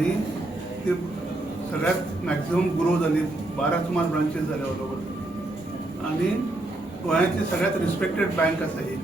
आणि ते सगळ्यात मॅक्झिमम ग्रो झाली बारा सुमार ब्रांचेस झाल्या ऑल ओव्हर आणि गोंयांतली सगळ्यात रिस्पेक्टेड बँक आसा ही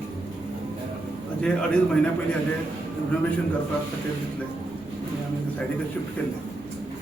जे अडीच महिन्या पयलीं हाजें रिनोवेशन करपाक खातीर घेतलें. आनी आमी ते सायडीक शिफ्ट केल्ले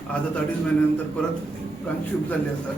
आज आतां अडीच म्हयन्या नंतर परत ब्रांच शिफ्ट जाल्ली आसा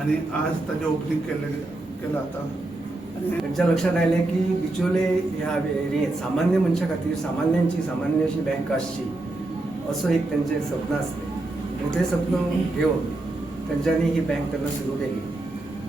आणि आज ताजें ओपनिंग केल्लें केलां आतां. आनी त्यांच्या लक्षात आयलें की बिचोले ह्या एरियेत सामान्य मनशा खातीर सामान्यांची सामान्य अशी बँक आसची असं एक त्यांचे स्वप्न असते. मोठे ते स्वप्न घेऊन त्यांच्यानी ही बँक त्यांना सुरू केली.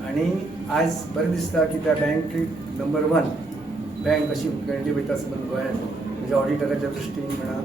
आणि आज बरें दिसता की त्या बँक नंबर वन बँक अशी उदकाळली वयता आसतना गोंयांत म्हणजे ऑडिटराच्या दृश्टीन म्हणा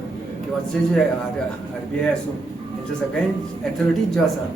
किंवा जे जे आर आर बी आय आसूं त्यांच्या सगळ्यां ॲथॉरिटीज ज्यो आसा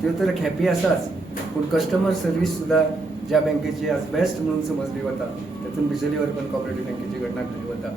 त्यो तर हॅपी आसाच पूण कस्टमर सर्वीस सुद्धा ज्या बँकेची आज बेस्ट म्हणून समजली वता तातूंत बिजली पण कॉपरेटीव बँकेची घटना केली वता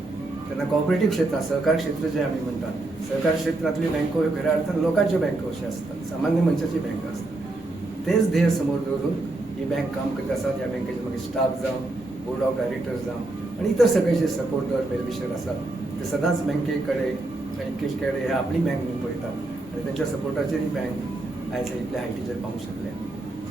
तेन्ना कॉपरेटीव क्षेत्रात सहकार क्षेत्र जे आमी म्हणटात सहकार क्षेत्रातली बँको ह्यो खऱ्या अर्थान लोकांच्यो बँको अशी आसतात सामान्य मनशाची बँक आसता तेच ध्येय समोर दवरून ही बँक काम करत आसा या बँकेचे मागीर स्टाफ जावं बोर्ड ऑफ डायरेक्टर्स जावं आणि इतर सगळे जे सपोर्टर वेलविशर आसात ते सदांच बँके कडेन ह्या कडेन हे आपली बँक म्हणून पळयतात आणि त्यांच्या सपोर्टाचेर ही बँक आयज इतल्या हायटीचेर पावूंक शकल्या.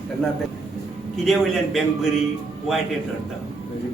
तेन्ना ते कितें वयल्यान बँक बरी वायट हें ठरता?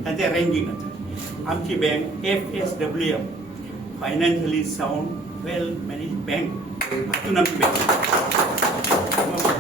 तांचें रँकींग आसा आमची bank F S W M financially sound well manage bank हातून आमची बँक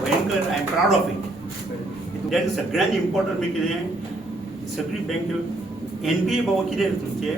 भयंकर I am proud of it that सगळ्यांत इम्पॉर्टंट म्हणजे कितें सगळी बँक एन पी ए बाबा कितें तुमचे?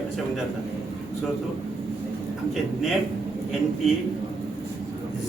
सो सो आमचे net N P A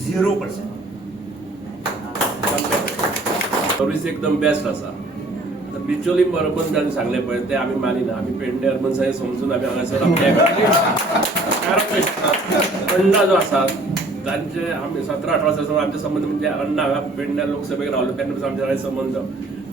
zero percent service एकदम बेस्ट आसा आतां बिचोली अर्बन सांगले सांगलें पळय तें आमी मानिना. आमी पेडणे अर्बन साहेब समजून आमी हांगासर कारण अण्णा जो आसा तांचे आमी सतरा अठरा वर्सां आमचे संबंद म्हणजे अण्णा हांगा पेडणे लोकसभेक रावलो तेन्ना पासून आमचे कडेन संबंद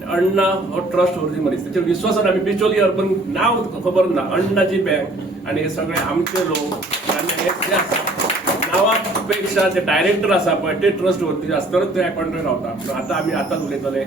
अण्णा हो ट्रस्ट व्हरची मनीस तेच्या विश्वासान आमी बिचोली अर्बन नांव खबर ना अण्णाची बँक आनी हे सगळे आमचे लोक आनी हे जे आसा जे डायरेक्टर आसा पळय ते ट्रस्ट व्हरती आसतनाच ते अकाउंट रावता पूण आतां आमी आतांच उलयतले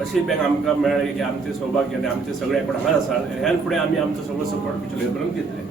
अशी बँक आमकां मेळ्ळी की आमचे सौभाग्य आनी आमचे सगळे एकवट हांगा आसा ह्या फुडें आमी आमचो सगळो सपोर्ट बिचोले करून दितले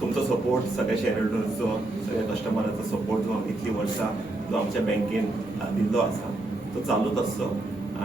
तुमचो सपोर्ट सगळ्या शेअरहोल्डर्सचो सगळ्या कस्टमरांचो सपोर्ट जो इतली वर्सां जो आमच्या बँकेन दिल्लो आसा तो चालूच आसचो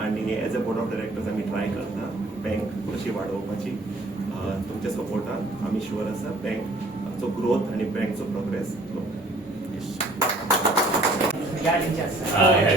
आनी as a board of directors आमी ट्राय करता. बँक कशी वाडोवपाची तुमच्या सपोर्टान आमी शुअर आसा. बँक बँकचो ग्रोथ आनी बँकचो progress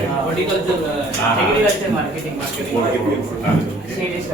horticulture agriculture marketing sales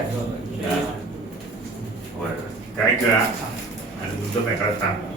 काय करा? आणि तुमचं मेकळा सांग.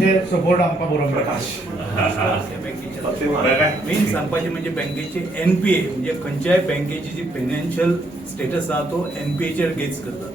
ते सपोर्ट आमकां बरो मेळटा बरं काय? मेन सांगपाचें म्हणजे बँकेचे एन पी ए म्हणजे खंयच्याय बँकेची जी फायनान्शियल स्टेटस आहा तो एन पी एचेर गेज करतात.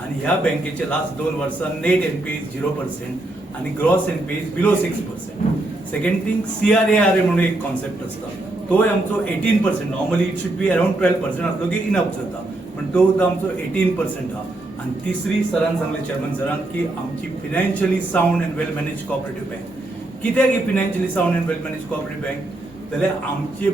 आणि ह्या बँकेचे लास्ट दोन वर्सां net N P zero percent आणि gross N P below six percent second thing C R A R A म्हणून एक कॉन्सेप्ट आसता तोय आमचो eighteen percent normally it should be around twelve percent आसलो की इनअप जाता. पण तो सुद्दां आमचो एटीन पर्सेंट हा. आणि तिसरी सरान सांगले चेअरमन सरान की आमची financially sound and well manage cooperative bank कित्याक ही financially sound and well manage cooperative bank जाल्यार आमचे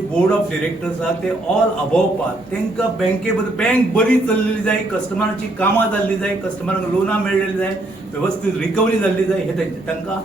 बोर्ड ऑफ डिरेक्टर्स आहा ते ऑल अबव पार तांकां बँके बद्दल बँक बरी चललेली जाय कस्टमरांची कामां जाल्ली जाय कस्टमरांक लोनां मेळलेली जाय वेवस्थीत रिकवरी जाल्ली जाय हे तांचे तांकां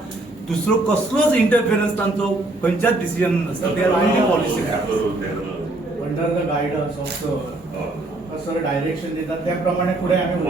दुसरो कसलोच इंटरफिरन्स तांचो खंयच्याच डिसिजन नासता. ते only policy under the guidance of the sir direction दितात. त्या प्रमाणे फुडें आमी.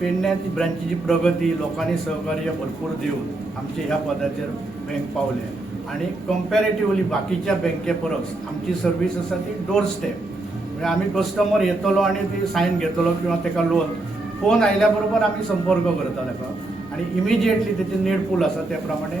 पेडण्याची ब्रँचीची प्रगती लोकांनी सहकार्य भरपूर देऊन आमचे ह्या पदाचेर बँक पावले. आणि कंपॅरेटिव्हली बाकीच्या बँके परस आमची सर्वीस आसा ती डोर स्टेप म्हणजे आमी कस्टमर येतलो आणि ती सायन घेतलो किंवा ताका लोन फोन आयल्या बरोबर आमी संपर्क करता ताका आणि इमिजिएटली तेचे नेट पूल आसा त्या प्रमाणे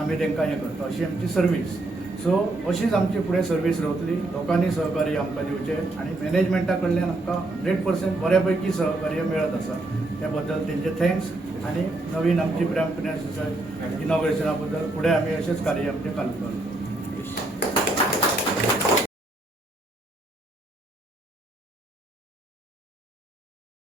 आमी तांकां हें करता. अशी आमची सर्वीस सो अशीच आमची फुडें सर्वीस रावतली लोकांनी सहकार्य आमकां दिवचें आनी मॅनेजमेंटा कडल्यान आमकां हंड्रेड पर्सेंट बऱ्यापैकी सहकार्य मेळत आसा त्या बद्दल तेंचे थँक्स आनी नवीन आमची ब्रँड फिनान्स इनॉग्रेशना बद्दल फुडें आमी अशेंच कार्य आमचें चालू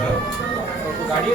you. गाड़ी